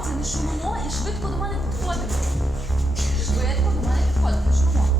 хлопці, не шумимо і швидко до мене підходимо. Швидко до мене підходимо, не шумимо.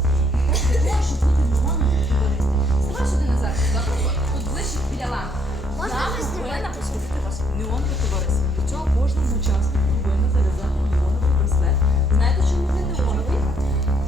Ти можеш бути нормально говорити. Ставай сюди назад, добре? Тут ближче біля лампи. Можна вже знімати? повинна посвятити вас неонке товариство. Для цього кожному учаснику повинна зав'язати неоновий браслет. Знаєте, чому він неоновий?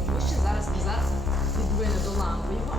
Тому що зараз Назар підвине до лампи його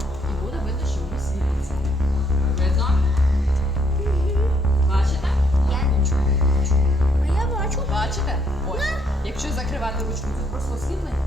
Бачите? Ось. Якщо закривати ручку, це просто освітлення.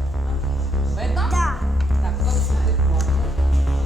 Видно? Да. Так, хто світить можна.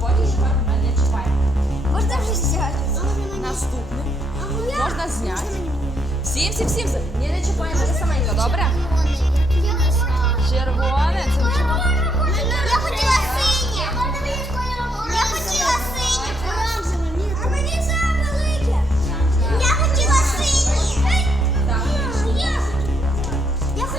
Потім тепер не чіпаємо. Можна вже взяти. Наступний. Можна зняти. Всім, всі, всі. Ні, не чіпаємо, це саменько, добре? Червоне, це нічого.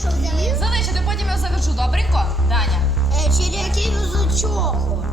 Що взяли. Залишити, потім я завяжу, добренько? Даня. Черв'яки з чого?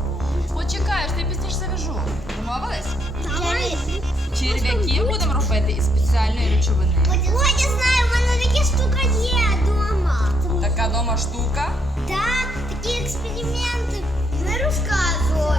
Почекаєш, ти пізніше завяжу. Домовились? Черв'яки. Черв'яків будемо робити із спеціальної речовини. Ой, я знаю, в мене така штука є вдома. Така дома штука. Так, такі експерименти. Не розказуй.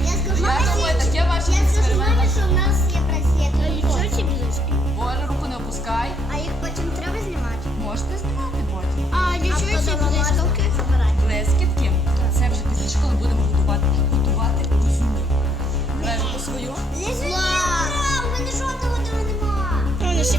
Я скажу, Я думаю, таке ваше я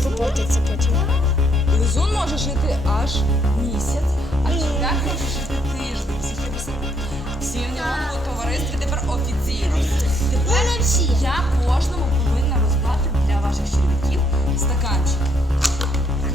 Вони потім. Лизун може жити аж місяць, а черв'як може жити тиждень. Всі всі- Всі в ньому товаристві тепер офіційно. Тепер я кожному повинна розклати для ваших черв'яків стаканчик.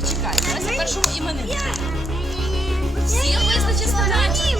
Почекай, давай першому імениннику. Всім вистачить стаканчик.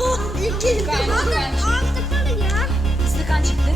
А тепер я. Стаканчик, де?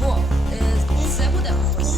Бо е, це буде ось.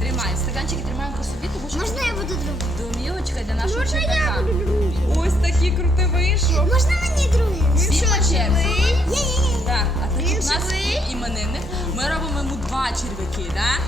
Тримай. Стаканчики тримаємо по собі, тому що Можна я буду другий? домівочка для нашого Можна я черв'яка. буду другий? Ось такий крутий вийшов. Можна мені другий? Всі по черзі. Є-є-є. Так, а так Він у нас живий? іменинник, ми робимо йому два черв'яки, так?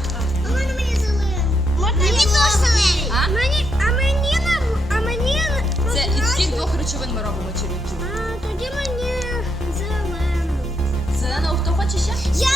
А можна мені зелений? Можна мені теж зелений. А мені Це із цих двох речовин ми робимо черв'яків. А, тоді мені зелену. Зеленого хто хоче ще? Я!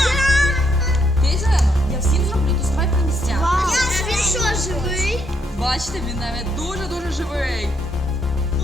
Ти зелену? Я всім зроблю, то ставай по місцях. Я він що, живий? Бачите, він навіть дуже-дуже живий.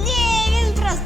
Ні, він просто...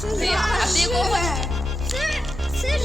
Ти. А ти якого Це, Це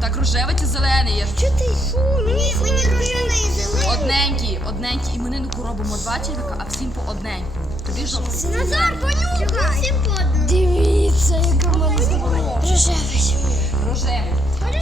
Так, рожеве чи зелене є? Що ти що? Мені, мені рожевий і зелений. Одненький, одненький імениннику робимо два черка, а всім по одненьку. Тобі жовтий. Назар, понюхай. Всім по одному. Дивіться, яка рожевий. Рожевий.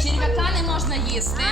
Черв'яка не можна їсти.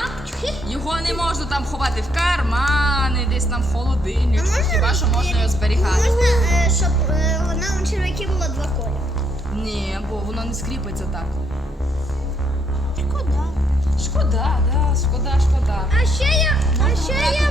Його не можна там ховати в кармани, десь там в холодильник. Хіба що можна його зберігати? Можна, е, щоб е, на у черв'яки було два кольори? Ні, бо воно не скріпиться так. Шкода. Шкода, да, шкода, шкода. А ще я, а ще я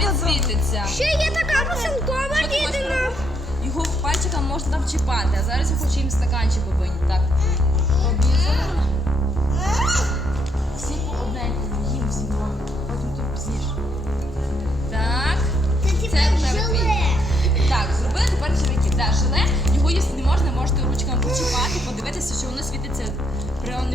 він світиться. Ще є така веселкова ти? Його пальчиком можна там чіпати, а зараз я хочу їм стаканчик. Так.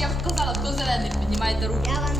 Я казала, хто зелений, піднімайте руку. Я вам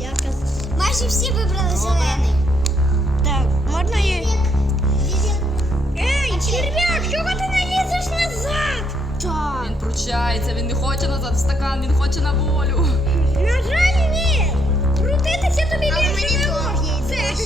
я казав. Майже всі вибрали зелений. Так, можна я. Ей, черв'як, чого ти не лізеш назад? Так. Він пручається, він не хоче назад в стакан, він хоче на волю. На жаль, ні. Крутитися тобі більше не можна. Стоп.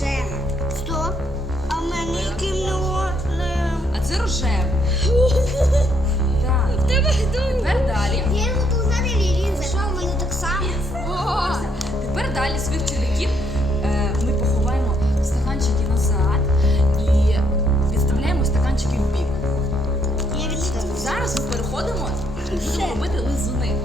Робити лизуни.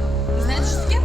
Знаєте, що таке?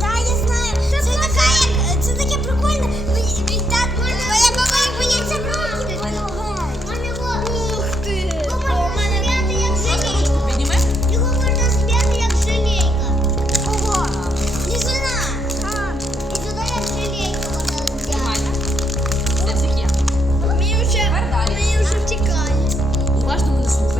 Так, я знаю. Це така, як це таке прикольне.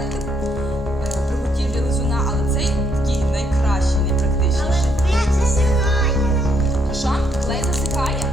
Е, приготівлі лизуна, але цей такий найкращий, найпрактичніший. Що? Клей засихає?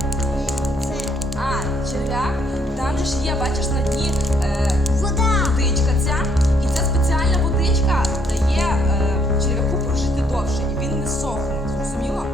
А, черв'як. Там же ж є, бачиш, на дні. Е, Вода. водичка ця, і ця спеціальна водичка дає е, черв'яку прожити довше, і він не сохне, зрозуміло?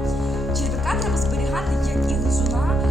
Черв'яка треба зберігати, як і лизуна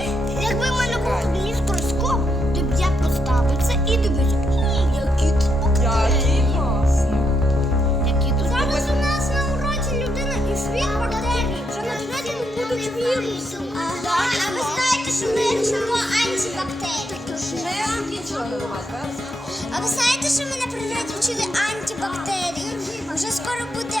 Вже скоро буде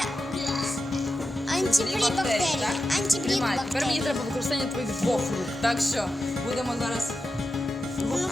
Антибрій бактерії? Антибрій Тримай. Тепер мені треба використання твоїх двох рук. Так що будемо зараз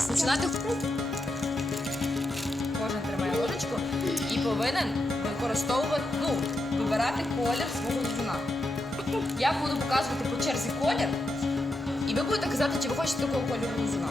починати. Кожен тримає ложечку і повинен використовувати, ну, вибирати колір свого лизуна. Я буду показувати по черзі колір, і ви будете казати, чи ви хочете такого кольору лизуна.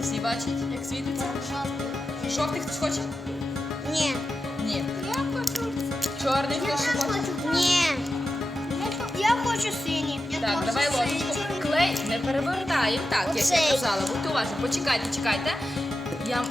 Всі бачать, як світиться? Жовтий хтось хоче? Ні. Ні. Чорний хтось ще хоче? Ні. Я хочу синій. Так, давай ложечку. Клей не перевертаємо. Так, як я Оцей. казала, будьте уважні. Почекайте, чекайте. Я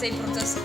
цей процес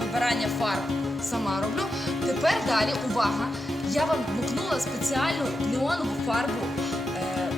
вибирання фарб сама роблю. Тепер далі, увага! Я вам вмикнула спеціальну неонову фарбу. Е,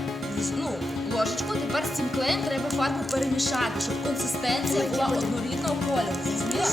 з- ну, ложечку. Тепер з цим клеєм треба фарбу перемішати, щоб консистенція була однорідного кольору. Зрозуміла?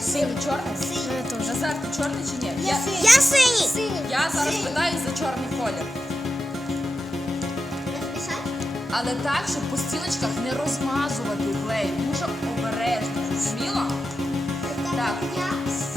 Синій, чорний? Синій. Назар, ти чорний чи ні? Я, Я синій. я зараз питаю за чорний колір. Але так, щоб по стіночках не розмазувати клей. Дуже обережно. Зрозуміло? Так.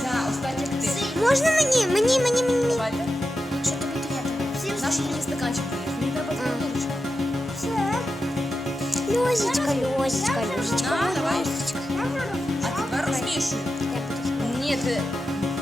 Так, останній як ти. Можна мені? Мені, мені, мені. Давайте. Що тобі то я тобі? Наш мені стаканчик даєш. Мені треба ложечка. Льозечка, льозечка, льозечка. На, давай. А тепер розмішуй. Ні, ти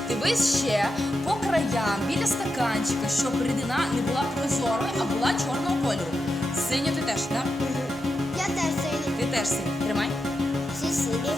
дивись ще по краям біля стаканчика, щоб рідина не була прозорою, а була чорного кольору. Синю ти теж, так? Я теж синя. Ти теж синя. Тримай. Всі сині,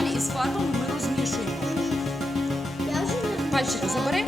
далі із фарбами ми розмішуємо. Пальчики забери.